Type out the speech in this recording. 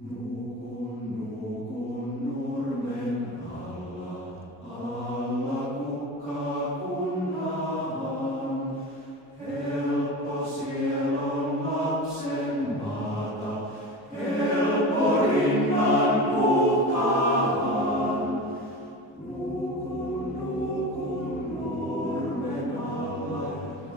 you